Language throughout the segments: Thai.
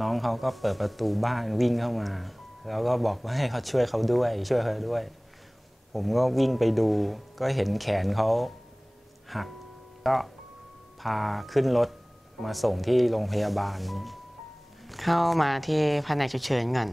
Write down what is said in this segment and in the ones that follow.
น้องเขาก็เปิดประตูบ้านวิ่งเข้ามา แล้วก็บอกว่าให้เขาช่วยเขาด้วย ช่วยเขาด้วย ผมก็วิ่งไปดู ก็เห็นแขนเขาหัก ก็พาขึ้นรถมาส่งที่โรงพยาบาล เข้ามาที่แผนกฉุกเฉินก่อน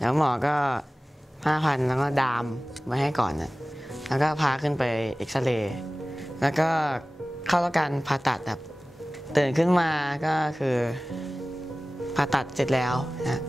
แล้วหมอก็ผ้าพันแล้วก็ดามไว้ให้ก่อนนะแล้วก็พาขึ้นไปเอ็กซเรย์แล้วก็เข้ารับการผ่าตัดครับตื่นขึ้นมาก็คือ ผ่าตัดเสร็จแล้วนะ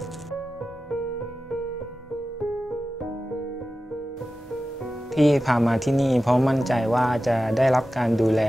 ที่พามาที่นี่เพราะมั่นใจว่าจะได้รับการดูแล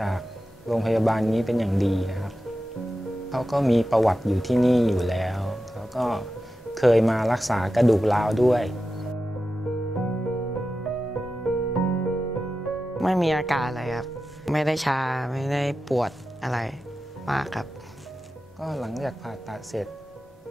จากโรงพยาบาลนี้เป็นอย่างดีนะครับ เขาก็มีประวัติอยู่ที่นี่อยู่แล้วแล้วก็เคยมารักษากระดูกร้าวด้วย ไม่มีอาการอะไรครับ ไม่ได้ชาไม่ได้ปวดอะไรมากครับ ก็หลังจากผ่าตัดเสร็จ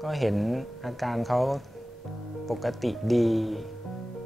ก็เห็นอาการเขาปกติดี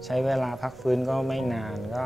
ใช้เวลาพักฟื้นก็ไม่นานก็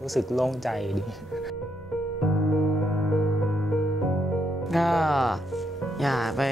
รู้สึกโล่งใจดีก็อย่าไป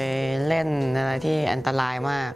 เล่นอะไรที่อันตรายมาก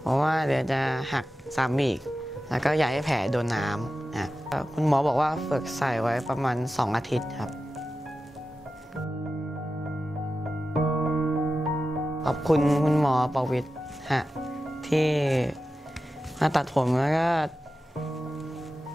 เพราะว่าเดี๋ยวจะหักซ้ำอีก แล้วก็อย่าให้แผลโดนน้ำนะคุณหมอบอกว่าฝึกใส่ไว้ประมาณ 2 อาทิตย์ครับ ขอบคุณคุณหมอประวิทย์ฮะที่มาตัดผมแล้วก็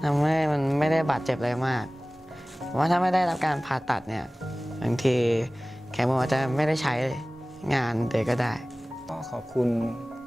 ทำให้มันไม่ได้บาดเจ็บอะไรมากว่าถ้าไม่ได้รับการผ่าตัดเนี่ยบางทีแขนหมอจะไม่ได้ใช้งานเด็กก็ได้ ก็ขอบคุณ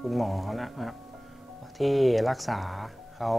คุณหมอนะครับที่รักษาเขา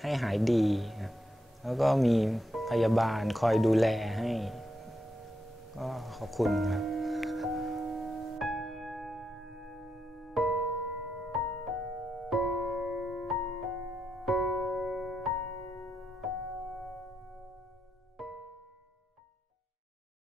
ให้หายดีนะแล้วก็มีพยาบาลคอยดูแลให้ ก็ขอบคุณครับ